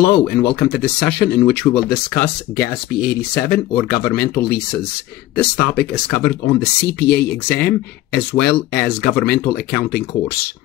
Hello and welcome to this session in which we will discuss GASB 87 or governmental leases. This topic is covered on the CPA exam as well as governmental accounting course.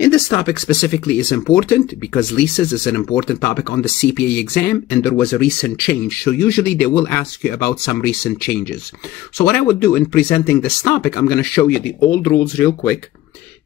And this topic specifically is important because leases is an important topic on the CPA exam and there was a recent change. So usually they will ask you about some recent changes. So what I would do in presenting this topic, I'm going to show you the old rules real quick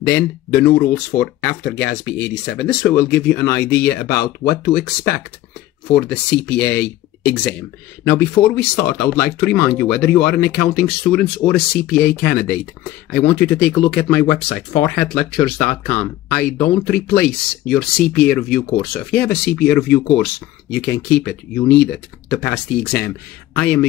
then the new rules for after GASB 87. This way will give you an idea about what to expect for the CPA exam. Now, before we start, I would like to remind you whether you are an accounting student or a CPA candidate, I want you to take a look at my website, farhatlectures.com. I don't replace your CPA review course. So if you have a CPA review course, you can keep it. You need it to pass the exam. I am a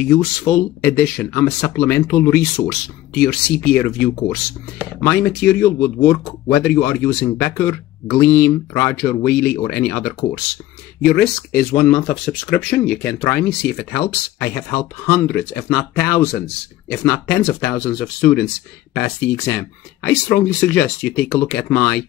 useful addition. I'm a supplemental resource to your CPA review course. My material would work whether you are using Becker, Gleim, Roger, Wiley, or any other course. Your risk is one month of subscription. You can try me, see if it helps. I have helped hundreds, if not thousands, if not tens of thousands of students pass the exam. I strongly suggest you take a look at my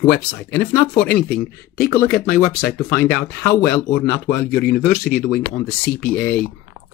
website. And if not for anything, take a look at my website to find out how well or not well your university doing on the CPA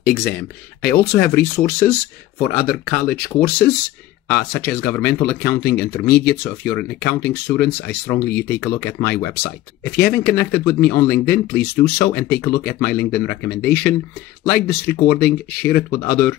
exam. I also have resources for other college courses uh, such as governmental accounting intermediate. So if you're an accounting student, I strongly you take a look at my website. If you haven't connected with me on LinkedIn, please do so and take a look at my LinkedIn recommendation. Like this recording, share it with other,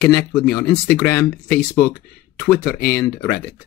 connect with me on Instagram, Facebook, Twitter, and Reddit.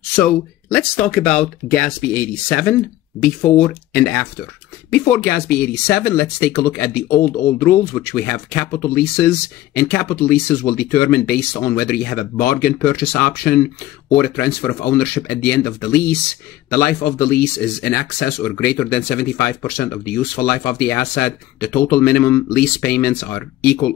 So let's talk about GASB 87 before and after. Before GASB 87, let's take a look at the old, old rules, which we have capital leases. And capital leases will determine based on whether you have a bargain purchase option or a transfer of ownership at the end of the lease. The life of the lease is in excess or greater than 75% of the useful life of the asset. The total minimum lease payments are equal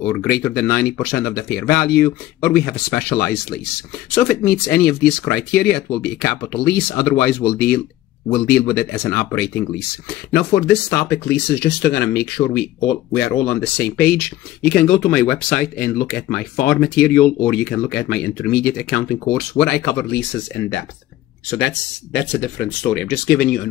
or greater than 90% of the fair value, or we have a specialized lease. So if it meets any of these criteria, it will be a capital lease. Otherwise, we'll deal we'll deal with it as an operating lease. Now for this topic leases, just to kind of make sure we all we are all on the same page, you can go to my website and look at my FAR material, or you can look at my intermediate accounting course where I cover leases in depth. So that's that's a different story. I'm just giving you an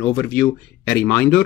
overview, a reminder,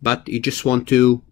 but you just want to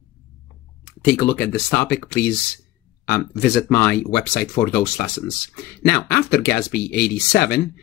take a look at this topic, please um, visit my website for those lessons. Now, after GASB 87,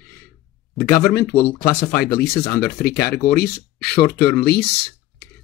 the government will classify the leases under three categories, short-term lease,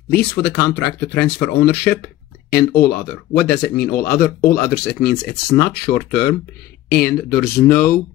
lease with a contract to transfer ownership, and all other. What does it mean, all other? All others, it means it's not short-term, and there's no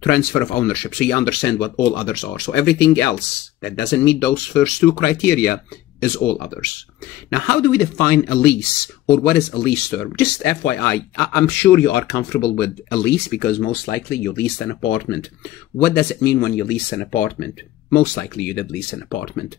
transfer of ownership. So you understand what all others are. So everything else that doesn't meet those first two criteria is all others. Now, how do we define a lease or what is a lease term? Just FYI, I'm sure you are comfortable with a lease because most likely you leased an apartment. What does it mean when you lease an apartment? Most likely you did lease an apartment.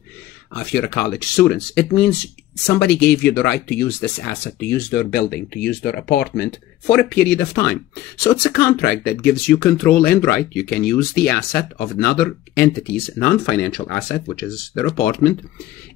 Uh, if you're a college student, it means somebody gave you the right to use this asset, to use their building, to use their apartment for a period of time. So it's a contract that gives you control and right. You can use the asset of another entity's non-financial asset, which is their apartment,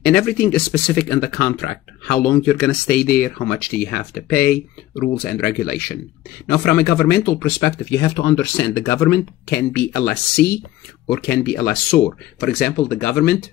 and everything is specific in the contract. How long you're going to stay there, how much do you have to pay, rules and regulation. Now, from a governmental perspective, you have to understand the government can be a lessee or can be a lessor. For example, the government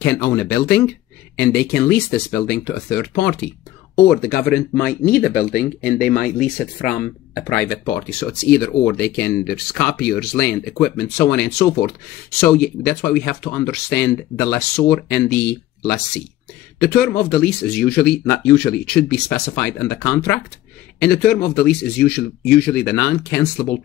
can own a building and they can lease this building to a third party. Or the government might need a building and they might lease it from a private party. So it's either or. They can, there's copiers, land, equipment, so on and so forth. So that's why we have to understand the lessor and the lessee. The term of the lease is usually, not usually, it should be specified in the contract. And the term of the lease is usually, usually the non-cancelable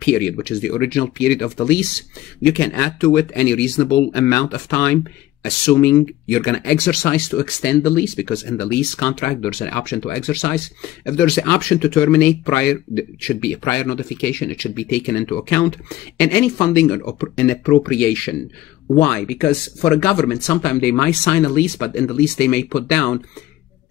period, which is the original period of the lease. You can add to it any reasonable amount of time assuming you're going to exercise to extend the lease because in the lease contract there's an option to exercise. If there's an option to terminate prior it should be a prior notification it should be taken into account and any funding or an appropriation. Why? Because for a government sometimes they might sign a lease but in the lease they may put down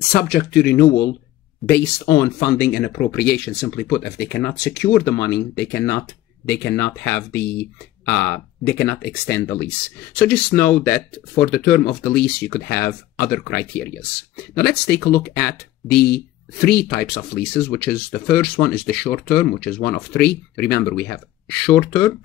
subject to renewal based on funding and appropriation. Simply put if they cannot secure the money they cannot they cannot have the uh, they cannot extend the lease. So just know that for the term of the lease, you could have other criterias. Now let's take a look at the three types of leases, which is the first one is the short term, which is one of three. Remember, we have short term,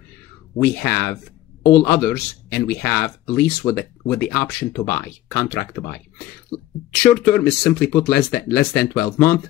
we have all others, and we have lease with the, with the option to buy, contract to buy. Short term is simply put less than less than 12 month.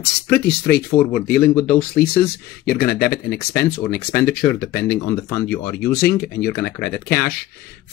It's pretty straightforward dealing with those leases. You're going to debit an expense or an expenditure depending on the fund you are using, and you're going to credit cash.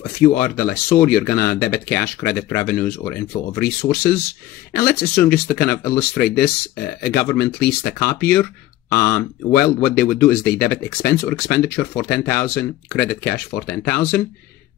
If you are the lessor, you're going to debit cash, credit revenues, or inflow of resources. And let's assume, just to kind of illustrate this, uh, a government leased a copier. Um, well, what they would do is they debit expense or expenditure for 10,000, credit cash for 10,000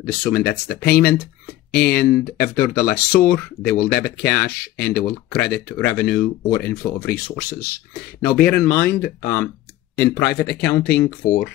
assuming that's the payment. And after the lessor, they will debit cash and they will credit revenue or inflow of resources. Now, bear in mind, um, in private accounting for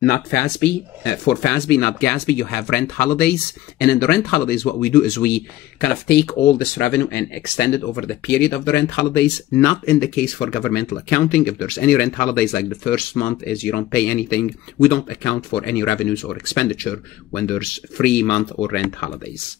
not FASB. Uh, for FASB, not GASB, you have rent holidays. And in the rent holidays, what we do is we kind of take all this revenue and extend it over the period of the rent holidays. Not in the case for governmental accounting. If there's any rent holidays, like the first month is you don't pay anything, we don't account for any revenues or expenditure when there's free month or rent holidays.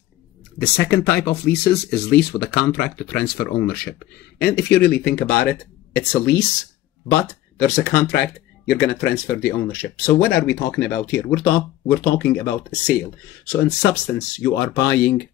The second type of leases is lease with a contract to transfer ownership. And if you really think about it, it's a lease, but there's a contract you're going to transfer the ownership. So what are we talking about here? We're, talk, we're talking about a sale. So in substance, you are buying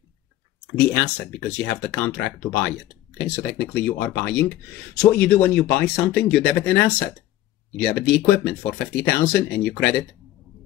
the asset because you have the contract to buy it. Okay, so technically you are buying. So what you do when you buy something, you debit an asset. You debit the equipment for 50,000 and you credit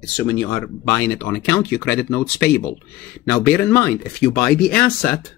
assuming you are buying it on account, you credit notes payable. Now bear in mind, if you buy the asset,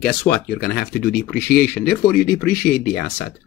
guess what? You're going to have to do depreciation. Therefore, you depreciate the asset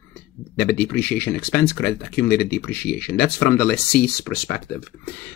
debit depreciation expense, credit accumulated depreciation. That's from the lessee's perspective.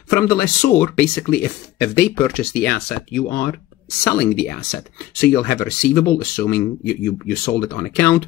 From the lessor, basically, if, if they purchase the asset, you are selling the asset. So you'll have a receivable, assuming you, you, you sold it on account.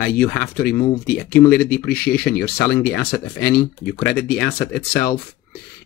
Uh, you have to remove the accumulated depreciation. You're selling the asset, if any. You credit the asset itself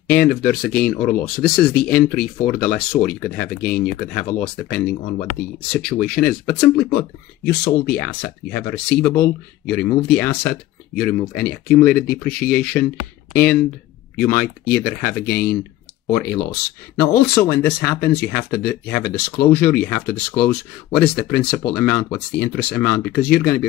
and if there's a gain or a loss. So this is the entry for the lessor. You could have a gain, you could have a loss depending on what the situation is. But simply put, you sold the asset. You have a receivable, you remove the asset, you remove any accumulated depreciation, and you might either have a gain or a loss. Now also when this happens, you have to you have a disclosure, you have to disclose what is the principal amount, what's the interest amount, because you're going to be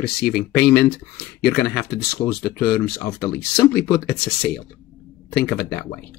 receiving payment, you're going to have to disclose the terms of the lease. Simply put, it's a sale. Think of it that way.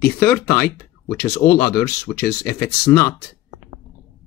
The third type, which is all others, which is if it's not,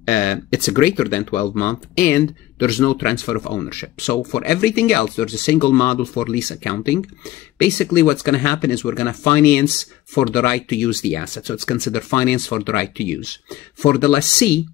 uh, it's a greater than 12 month and there's no transfer of ownership. So for everything else, there's a single model for lease accounting. Basically, what's going to happen is we're going to finance for the right to use the asset. So it's considered finance for the right to use. For the lessee,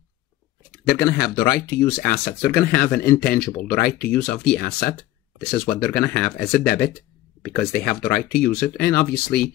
they're going to have the right to use assets. They're going to have an intangible, the right to use of the asset. This is what they're going to have as a debit because they have the right to use it. And obviously,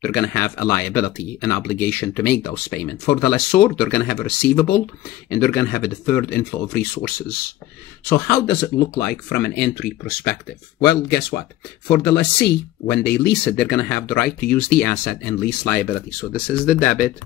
they're going to have a liability, an obligation to make those payments. For the lessor, they're going to have a receivable and they're going to have a deferred inflow of resources. So how does it look like from an entry perspective? Well, guess what? For the lessee, when they lease it, they're going to have the right to use the asset and lease liability. So this is the debit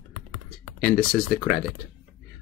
and this is the credit.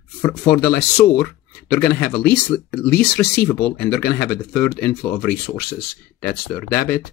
For, for the lessor, they're going to have a lease, lease receivable and they're going to have a deferred inflow of resources. That's their debit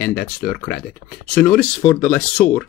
and that's their credit. So notice for the lessor,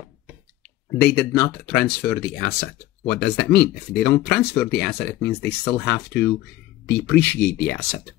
they did not transfer the asset. What does that mean? If they don't transfer the asset, it means they still have to depreciate the asset.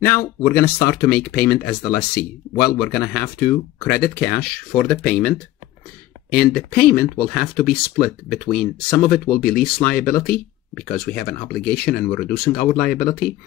Now, we're going to start to make payment as the lessee. Well, we're going to have to credit cash for the payment, and the payment will have to be split between some of it will be lease liability, because we have an obligation and we're reducing our liability,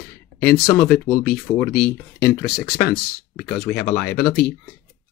and some of it will be for the interest expense, because we have a liability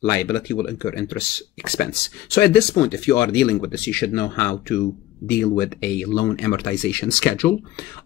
liability will incur interest expense. So at this point, if you are dealing with this, you should know how to deal with a loan amortization schedule.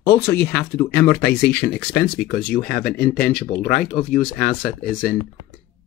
Also, you have to do amortization expense because you have an intangible right of use asset is an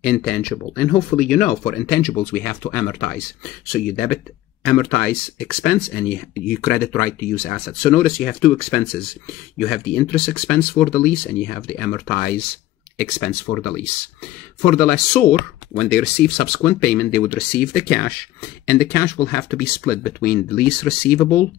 intangible. And hopefully you know for intangibles, we have to amortize. So you debit amortize expense and you, you credit right to use assets. So notice you have two expenses. You have the interest expense for the lease and you have the amortize expense for the lease. For the lessor, when they receive subsequent payment, they would receive the cash, and the cash will have to be split between the lease receivable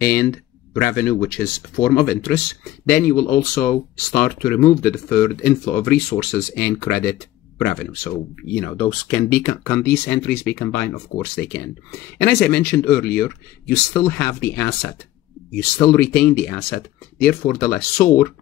and revenue, which is form of interest. Then you will also start to remove the deferred inflow of resources and credit revenue. So, you know, those can be, can these entries be combined? Of course they can. And as I mentioned earlier, you still have the asset. You still retain the asset. Therefore, the lessor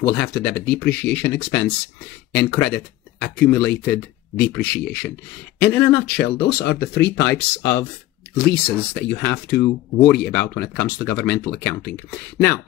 will have to debit depreciation expense and credit accumulated depreciation. And in a nutshell, those are the three types of leases that you have to worry about when it comes to governmental accounting. Now,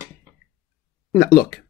look,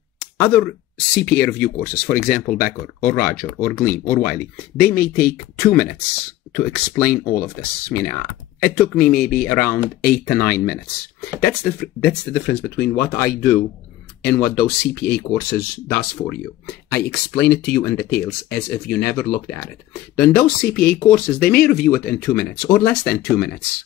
Other CPA review courses, for example, Becker or Roger or Gleim or Wiley, they may take two minutes to explain all of this. I mean, uh, it took me maybe around eight to nine minutes. That's the that's the difference between what I do and what those CPA courses does for you. I explain it to you in details as if you never looked at it. Then those CPA courses, they may review it in two minutes or less than two minutes.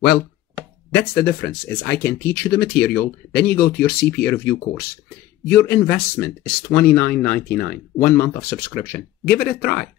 Well, that's the difference is I can teach you the material, then you go to your CPA review course. Your investment is $29.99, one month of subscription. Give it a try.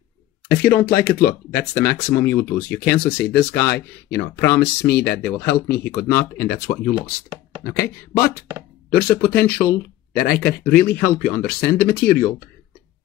If you don't like it, look, that's the maximum you would lose. You cancel, say, this guy, you know, promised me that they will help me. He could not, and that's what you lost. Okay? But there's a potential that I can really help you understand the material,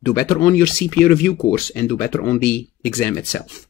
do better on your CPA review course, and do better on the exam itself.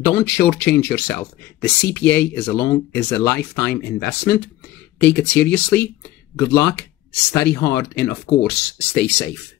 Don't shortchange yourself. The CPA is a long, is a lifetime investment. Take it seriously. Good luck, study hard, and of course, stay safe.